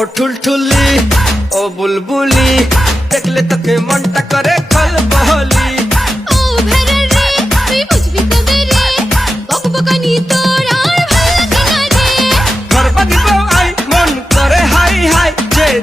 ও ঠুলঠুলি ও বুলবুলি দেখলে তোকে মনটা করে খল বহলি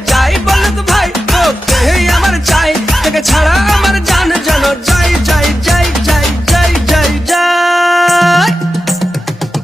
যাই বলত ভাই তোকে আমার চাই। তোকে ছাড়া আমার জান জানো যাই যাই যাই যাই যাই যাই যাই।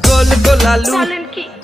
গোল গোলালু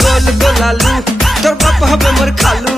গোল গোলালু তোর বাপ হবে মোর খালু।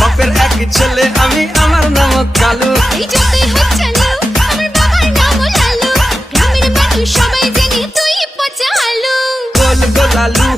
বাপের এক ছেলে আমি আমার নাম কালু। এই যতই হোক চালু আমার বাবার নাম লালু। গ্রামের মানুষ সবাই জানি তুই পচা আলু গোল গোলালু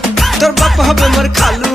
তোর বাপ হবে মোর খালু।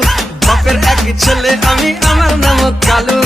বাপের এক ছেলে আমি আমার নাম কালু।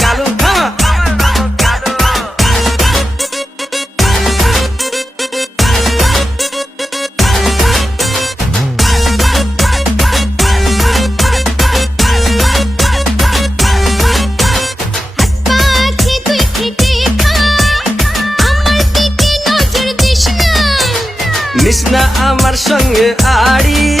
সঙ্গে আড়ি।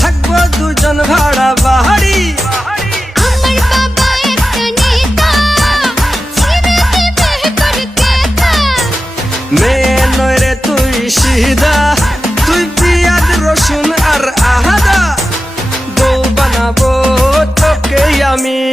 থাকব দুজন ভাড়া থা মেয়ে নয় রে তুই সিধা। তুই পিয়াজ রসুন আর আহাদা বউ বানাবো তোকে আমি।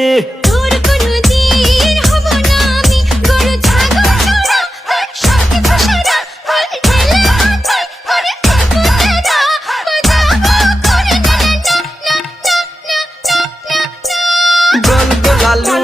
গোল গোলালু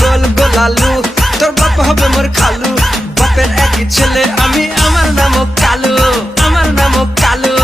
গোল গোলালু তোর বাপ হবে মোর খালু। বাপের একই ছেলে আমি আমার নাম কালু আমার নাম কালু।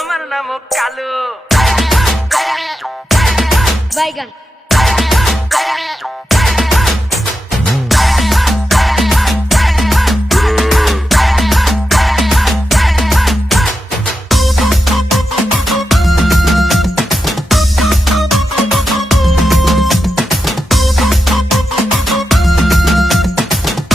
আমার নাম কালু। বাইগান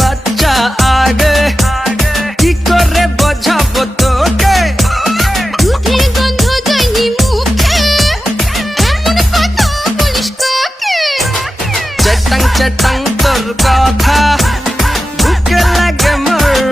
বাচ্চা আগে কি করে বোঝাবো তোকে? দুধের গন্ধ যায়নি মুখে। এমন কথা বলিস কাকে? চেটাং চেটাং তোর কথা। বুকে লাগে মোর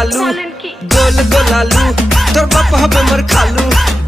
গোলালু গোল গোলালু তোর বাপ হবে মোর খালু।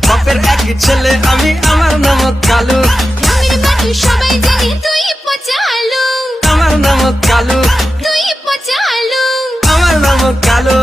বাপের এক ছেলে আমি আমার নাম কালু। গ্রামের বাকি সবাই জানি তুই পচালু। আমার নাম কালু। তুই পচা আলু আমার নাম কালু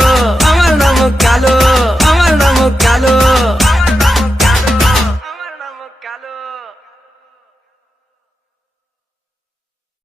আমার নাম কালু আমার নাম কালু।